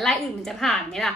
ล้วลายอื่นมันจะผ่านไหมล่ะ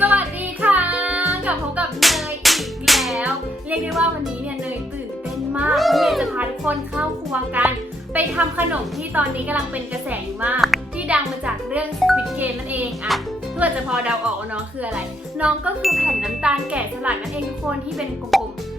สวัสดีค่ะกลับพบกับเนยอีกแล้ว เรียกได้ว่าวันนี้เนี่ยเนยตื่นเต้นมากเพราะเนยจะพาทุกคนเข้าครัวกัน ไปทำขนมที่ตอนนี้กำลังเป็นกระแสอยู่มาก ที่ดังมาจากเรื่อง Squid Game นั่นเองอะเพื่อจะพอเดาออกว่าน้องคืออะไร น้องก็คือแผ่นน้ำตาลแกะสลักนั่นเองทุกคนที่เป็นกลมๆ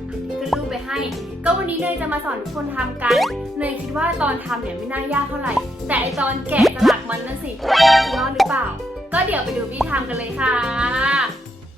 ขึ้นรูปไปให้ ก็วันนี้เนยจะมาสอนทุกคนทำกันเนยคิดว่าตอนทำเนี่ยไม่น่ายากเท่าไหร่ แต่ไอตอนแกะสลักมันนั่นสิจะรอดหรือเปล่า ก็เดี๋ยวไปดูวิธีทำกันเลยค่ะ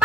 ไป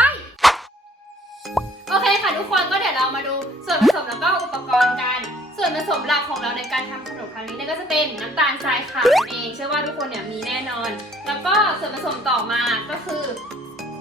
โอเคค่ะทุกคนก็เดี๋ยวเรามาดูส่วนผสมแล้วก็อุปกรณ์กัน ส่วนผสมหลักของเราในการทำขนมครั้งนี้เนี่ยก็จะเป็นน้ำตาลทรายขาวเองเชื่อว่าทุกคนเนี่ยมีแน่นอน แล้วก็ส่วนผสมต่อมาก็คือ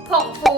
ผงฟู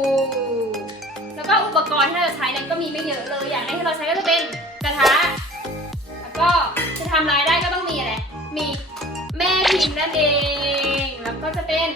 แล้วก็อุปกรณ์ที่เราจะใช้นี่ยก็มีไม่เยอะเลย อย่างแรกที่เราใช้ก็จะเป็นกระทะ แล้วก็จะทำรายได้ก็ต้องมีอะไร มีแม่พิมพ์นั่นเอง แล้วก็จะเป็น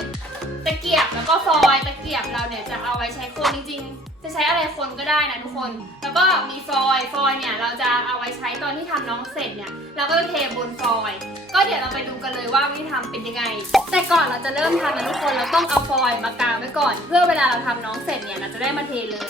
ตะเกียบแล้วก็ฟอยล์ตะเกียบเราเนี่ยจะเอาไว้ใช้คนจริงๆ จะใช้อะไรคนก็ได้นะทุกคน แล้วก็มีฟอยล์ฟอยล์เนี่ยเราจะเอาไว้ใช้ตอนที่ทำน้องเสร็จเนี่ยเราก็จะเทบนฟอยล์ ก็เดี๋ยวเราไปดูกันเลยว่าวิธีทำเป็นยังไง แต่ก่อนเราจะเริ่มทำนะทุกคนเราต้องเอาฟอยล์มากางไว้ก่อน เพื่อเวลาเราทำน้องเสร็จเนี่ยเราจะได้มาเทเลย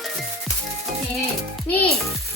โอเค นี่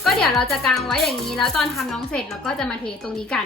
ก็เดี๋ยวเราจะกางไว้อย่างนี้แล้วตอนทำน้องเสร็จเราก็จะมาเทตรงนี้กัน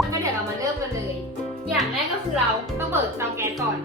งั้นก็เดี๋ยวเรามาเริ่มกันเลย อย่างแรกก็คือเราต้องเปิดเตาแก๊สก่อน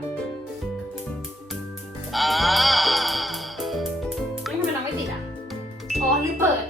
ไม่ทำไมเราไม่ติดอะ อ๋อหรือเปิด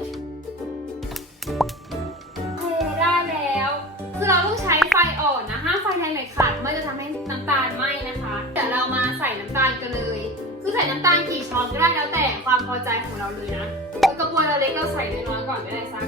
ำตาลกันเลย คือใส่น้ำตาลกี่ช้อนก็ได้แล้วแต่ความพอใจของเราเลยนะคือกระบวยเราเล็กเราใส่น้อยๆก่อนก็ได้สัก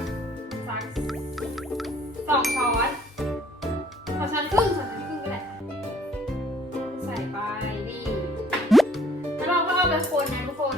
สักสองช้อนสองช้อนครึ่งสองช้อนครึ่งก็ได้ใส่ไปนี่แล้วเราก็เอาไปคนนะทุกคน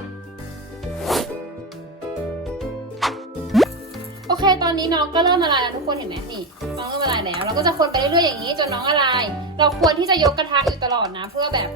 โอเค ตอนนี้น้องก็เริ่มละลายแล้วทุกคนเห็นไหมนี่น้องเริ่มละลายแล้ว เราก็จะคนไปเรื่อยๆอย่างนี้จนน้องละลาย เราควรที่จะยกกระทะอยู่ตลอดนะ เพื่อแบบ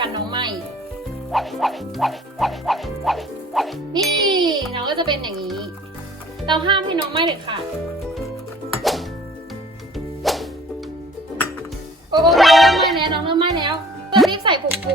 กันน้องไหมนี่น้องก็จะเป็นอย่างนี้ เราห้ามให้น้องไหมเด็ดขาดโอ้โหน้องเริ่มไหมแล้วน้องเริ่มไหมแล้วเรารีบใส่ผงฟู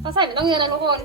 เราใส่ไม่ต้องเยอะนะทุกคน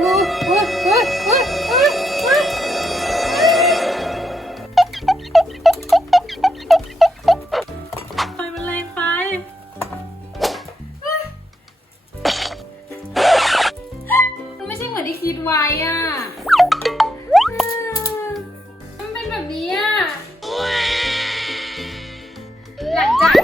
เฮ้ยเฮ้ยเฮ้ยเฮ้ยเฮ้ย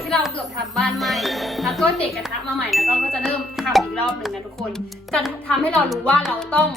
ที่เราเกือบทำบ้านใหม่ แล้วก็เด็กกระทะมาใหม่แล้วก็ก็จะเริ่มทำอีกรอบหนึ่งนะทุกคน จะทำให้เรารู้ว่าเราต้อง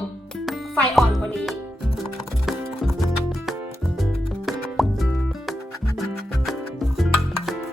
ไฟอ่อนกว่านี้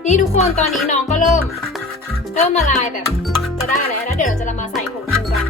นี่ทุกคนตอนนี้น้องก็เริ่ม เริ่มละลายแบบจะได้แล้วแล้วเดี๋ยวเราจะมาใส่ผงฟูกัน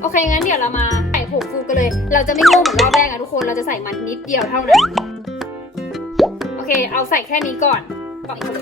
โอเคงั้นเดี๋ยวเรามาใส่ผงฟูกันเลย เราจะไม่โง่เหมือนรอบแรกอะทุกคนเราจะใส่มันนิดเดียวเท่านั้นโอเค เอาใส่แค่นี้ก่อน ปอีก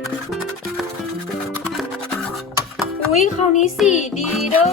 อุ้ยคราวนี้สีดีเด้อ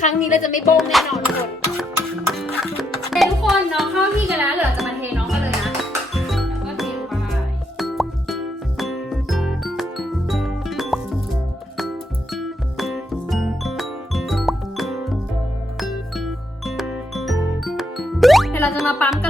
ครั้งนี้เราจะไม่โบ้งแน่นอนทุกคนเฮ้ทุกคนน้องเข้าที่กันแล้วเดี๋ยวเราจะ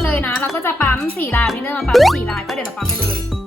เลยนะ เราก็จะปั๊มสี่ลายนี่เริ่มมาปั๊มสี่ลายก็เดี๋ยวเราปั๊มไปเลย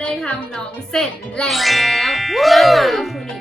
ได้ทำน้องเสร็จแล้วหน้าตาก็คือนี่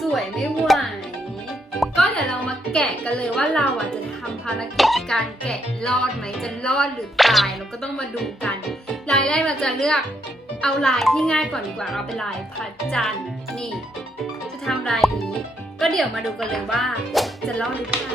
สวยไม่ไหว ก็เดี๋ยวเรามาแกะกันเลยว่าเราอะจะทำภารกิจการแกะรอดไหมจะรอดหรือตายเราก็ต้องมาดูกันลายแรกเราจะเลือกเอาลายที่ง่ายก่อนดีกว่าเอาเป็นลายพระจันทร์นี่ จะทำลายนี้ ก็เดี๋ยวมาดูกันเลยว่าจะรอดหรือเปล่า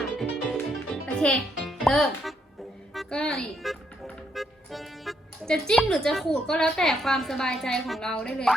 โอเค เริ่มก็นี่ จะจิ้มหรือจะขูดก็แล้วแต่ความสบายใจของเราได้เลย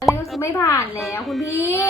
อันรก็ไม่ผ่านแล้วคุณพี่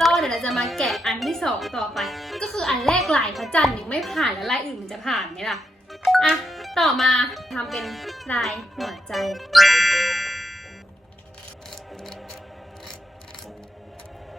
ก็เดี๋ยวเราจะมาแกะอันที่สองต่อไป ก็คืออันแรกลายพระจันทร์ยังไม่ผ่านแล้วลายอื่นมันจะผ่านไหมล่ะ อะ ต่อมาทำเป็นลายหัวใจ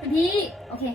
พี่โอเค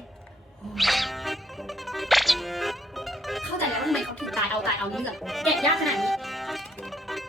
เข้าใจแล้วว่าทำไมเขาถึงตายเอาตายเอาเลือดแกะยากขนาดนี้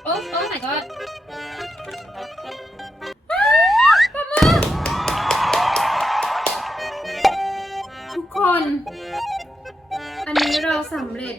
โอ้โอ้ my god ทุกคน อันนี้เราสำเร็จ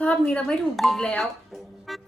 รอบนี้เราไม่ถูกอีกแล้ว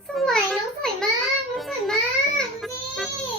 สวยน้องสวยมากน้องสวยมากดูสิ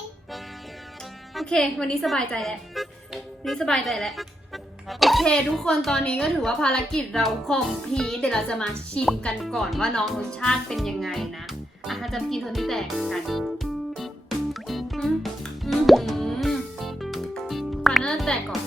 โอเค วันนี้สบายใจแล้ววั นนี้สบายใจแล้ว โอเค ทุกคนตอนนี้ก็ถือว่าภารกิจเราคอมพีเดี๋ยวเราจะมาชิมกันก่อนว่าน้องรสชาติเป็นยังไงนะ อะถ้าจะกินโทนที่แตกกันอืมอืมฟันน่าจะแตกก่อน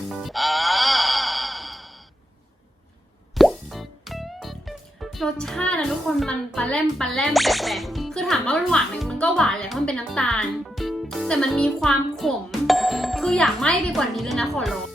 รสชาตินะทุกคนมันปลาแรมปลาแรมแปลกๆคือถามว่ามันหวานไหมมันก็หวานแหละเพราะมันเป็นน้ำตาล แต่มันมีความขม คืออยากไหม้ไปกว่านี้เลยนะขอร้อง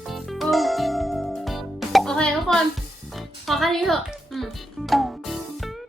โอเคทุกคนขอแค่นี้เถอะอืม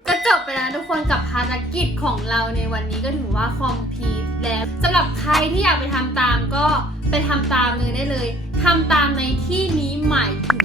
ก็จบไปแล้วนะทุกคนกับภารกิจของเราในวันนี้ก็ถือว่าคอมพลีทแล้วสำหรับใครที่อยากไปทำตามก็ไปทำตามเลยได้เลยทำตามในที่นี้หมายถึง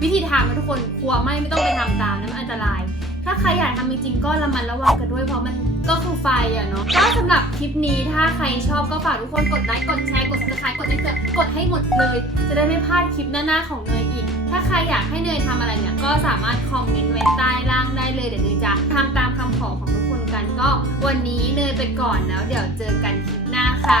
วิธีทำนะทุกคนกลัวไหม่ไม่ต้องไปทำตามนะมันอันตราย ถ้าใครอยากทำจริงๆก็ระมัดระวังกันด้วยเพราะมันก็คือไฟอะเนาะก็สำหรับคลิปนี้ถ้าใครชอบก็ฝากทุกคนกดไลค์กดแชร์กด subscribe กดไลค์กดให้หมดเลย จะได้ไม่พลาดคลิปหน้าๆของเนยอีก ถ้าใครอยากให้เนยทำอะไรเนี่ยก็สามารถคอมเมนต์ไว้ใต้ล่างได้เลยเดี๋ยวเนยจะทำตามคำขอของทุกคนกันก็ วันนี้เนยไปก่อนแล้ว เดี๋ยวเจอกันคลิปหน้าค่ะ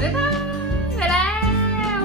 บ๊ายบายไปแล้ว